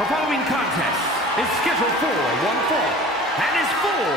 The following contest is scheduled for one fall and is for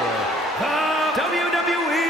the WWE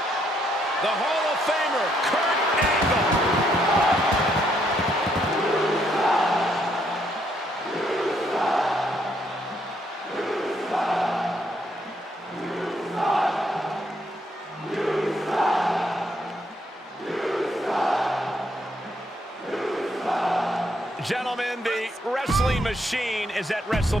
machine is at Wrestle.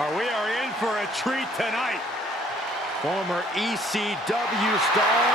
Oh, we are in for a treat tonight. Former ECW star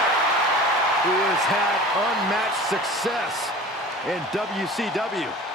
who has had unmatched success in WCW.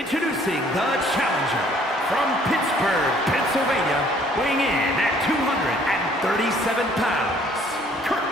Introducing the challenger from Pittsburgh, Pennsylvania, weighing in at 237 pounds, Kurt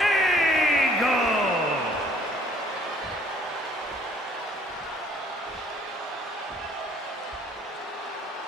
Angle.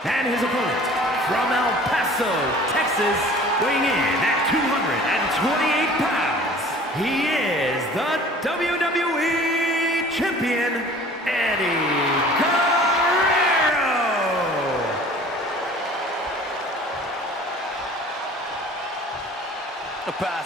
And his opponent from El Paso, Texas, weighing in at 228 pounds, he is the WWE Champion, Eddie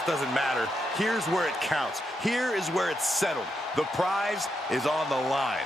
Doesn't matter. Here's where it counts. Here is where it's settled. The prize is on the line.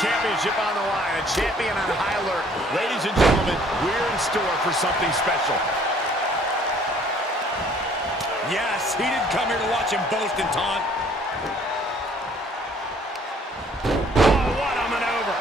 Championship on the line, a champion on high alert. Ladies and gentlemen, we're in store for something special. Yes, he didn't come here to watch him boast and taunt. Oh, what a maneuver.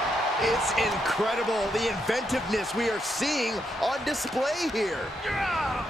It's incredible, the inventiveness we are seeing on display here. Reversal.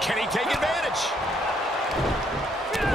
Can he take advantage?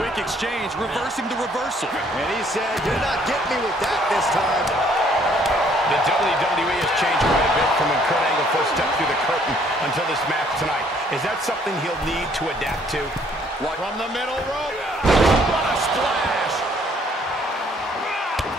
Quick exchange, reversing the reversal. And he said, you're not getting me with that this time. The WWE has changed quite a bit from when Kurt Angle first stepped through the curtain until this match tonight. Is that something he'll need to adapt to? What? From the middle rope. What a splash!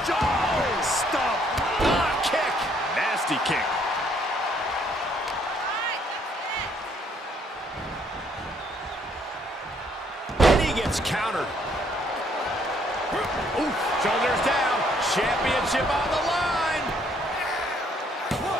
Oh, stop! Ah, kick! Nasty kick. And gets countered. Oof, shoulders down. Championship on the line.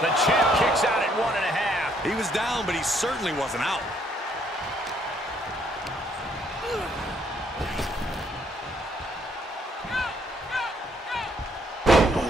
The champ kicks out at one and a half. He was down, but he certainly wasn't out.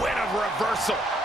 Win of reversal.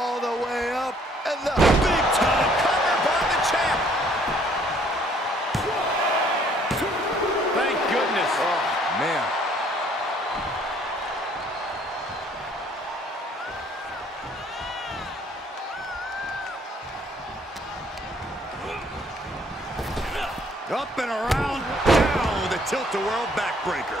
Up and around, down with a tilt-a-whirl backbreaker.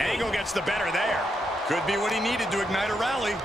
Angle gets the better there. Could be what he needed to ignite a rally.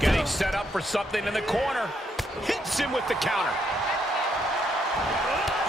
Getting set up for something in the corner. Hits him with the counter.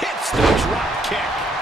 Hits the drop kick.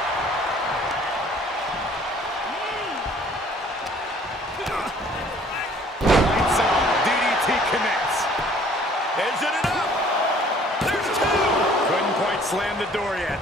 slammed the door yet.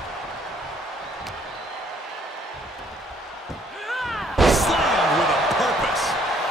Slammed with a purpose.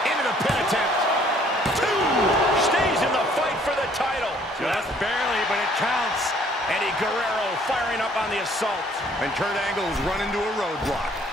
Into the pin attempt. Two! Stays in the fight for the title. Just barely, but it counts. Eddie Guerrero firing up on the assault. And Kurt Angle is into a roadblock.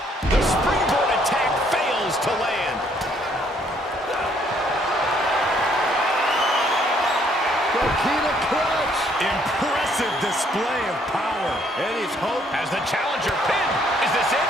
Display of power. Eddie's hope. As the challenger pinned. Is this it?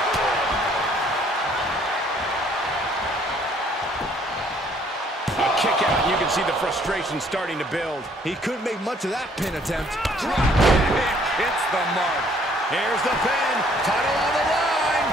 A kick out. You can see the frustration starting to build. He couldn't make much of that pin attempt. Drop kick. Hits the mark. Here's the pin. Title on the line.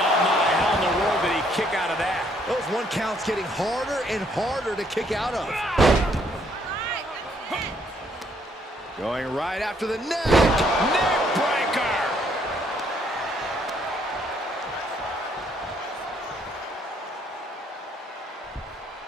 Oh, my. How in the world did he kick out of that? Those one counts getting harder and harder to kick out of. Going right after the neck. Neck breaker.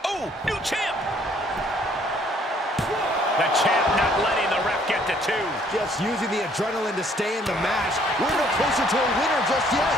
Oh, new champ. The champ not letting the ref get to two. Just using the adrenaline to stay in the match. We're no closer to a winner just yet.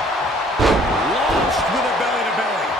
Launched with a belly-to-belly.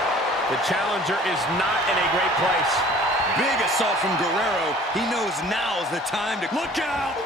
The challenger is not in a great place. Big assault from Guerrero. He knows now's the time to... Look out!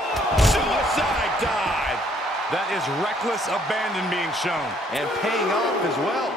Suicide dive! That is reckless abandon being shown. And paying off as well.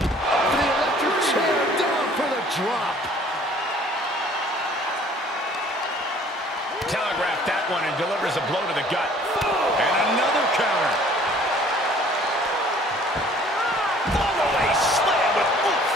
For the electric chair, down for the drop. Telegraphed that one and delivers a blow to the gut. And another counter. Fallaway slam with oomph.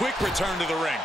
Quick return to the ring.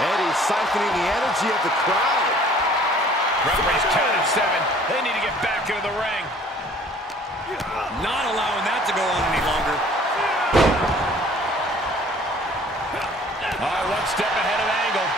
Eddie siphoning the energy of the crowd. Referee's counted seven. They need to get back into the ring. Not allowing that to go on any longer. Oh, one step ahead of Angle.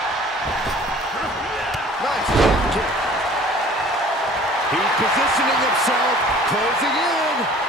Nice kick. He's positioning himself, closing in.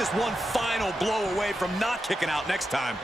Just one final blow away from not kicking out next time.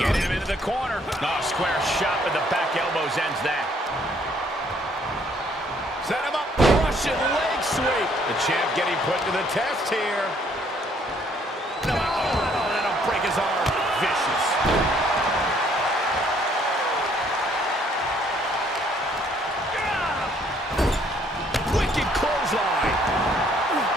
Get him into the corner. Oh, square shot with the back elbows ends that. Set him up. Russian leg sweep. The champ getting put to the test here.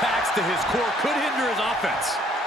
Attacks to his core could hinder his offense.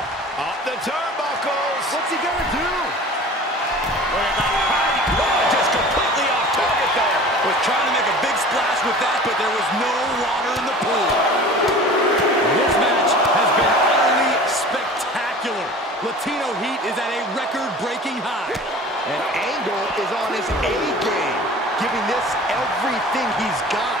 Latino Heat is at a record-breaking high. And Angle is on his A game, giving this everything he's got.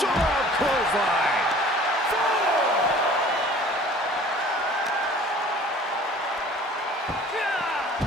Sharp clothesline.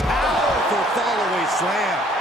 Powerful slam.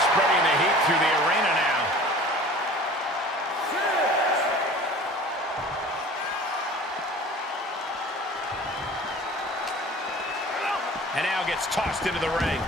Guerrero spreading the heat through the arena now. And now gets tossed into the ring.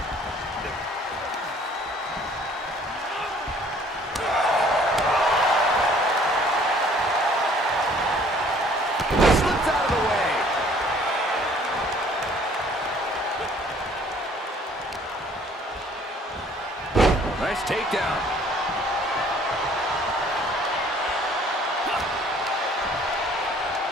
Nice takedown.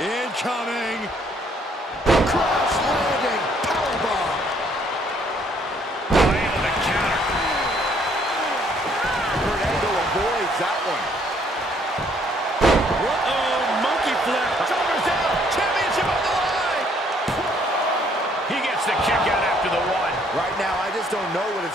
Incoming. Crash landing. Powerbomb. Able to counter. Kurt Angle avoids that one.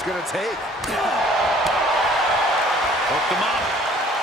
It's going to take. Hooked him up.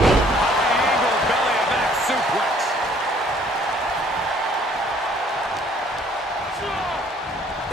High angle belly back suplex.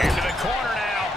Into the corner now.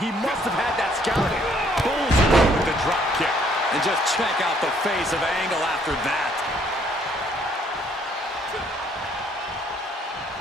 He must have had that scouted. Bulls with the drop kick. And just check out the face of Angle after that.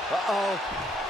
Uh-oh.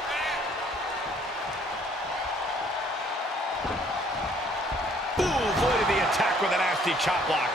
Attack with a nasty chop block.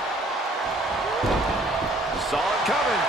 Saw it coming.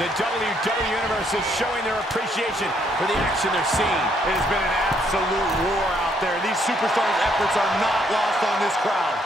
The WWE Universe is showing their appreciation for the action they're seeing. It has been an absolute war out there. These superstars' efforts are not lost on this crowd.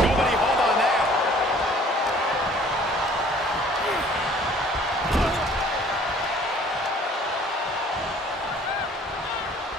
Nobody hold on now.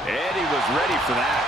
Eddie was ready for that.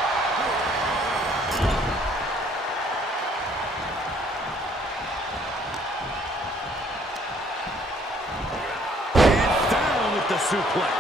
The suplex.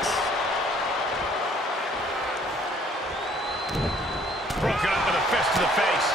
Broken up with a fist to the face.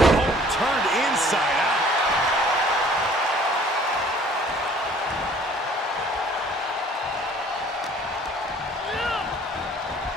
Oh, turned inside out.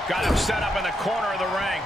Got him set up in the corner of the ring.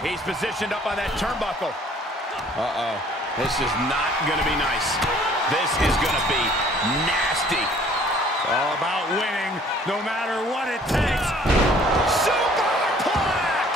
He's positioned up on that turnbuckle. Uh-oh. This is not going to be nice. This is going to be nasty. All about winning, no matter what it takes. Superplex!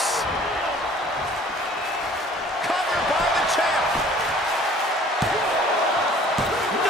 Covered by the champ.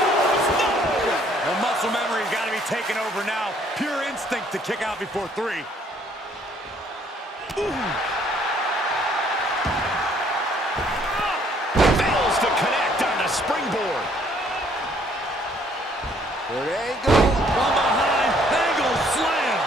No, The muscle memory's got to be taken over now. Pure instinct to kick out before three. Fails to connect on the springboard. Kurt Angle. From behind, Angle slam.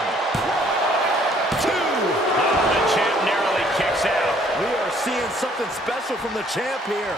Two. Oh, the champ narrowly kicks out. We are seeing something special from the champ here.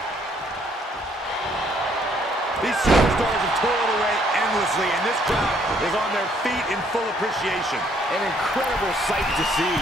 These superstars have toiled away endlessly, and this crowd is on their feet in full appreciation. An incredible sight to see.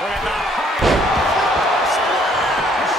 Look at the high splash.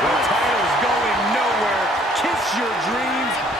The title's going nowhere. Kiss your dreams.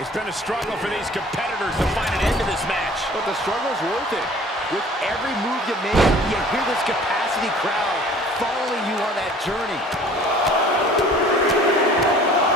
It's been a struggle for these competitors to find an end to this match. But the struggle's worth it. With every move you make, you hear this capacity crowd following you on that journey.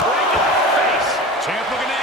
Right to the face. Champ looking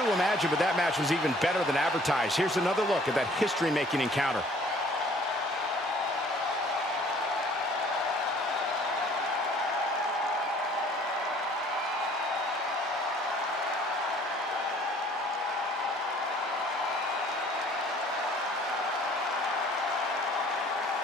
To imagine, but that match was even better than advertised. Here's another look at that history-making encounter.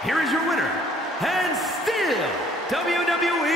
Here is your winner, and still WWE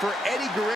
for Eddie Guerrero.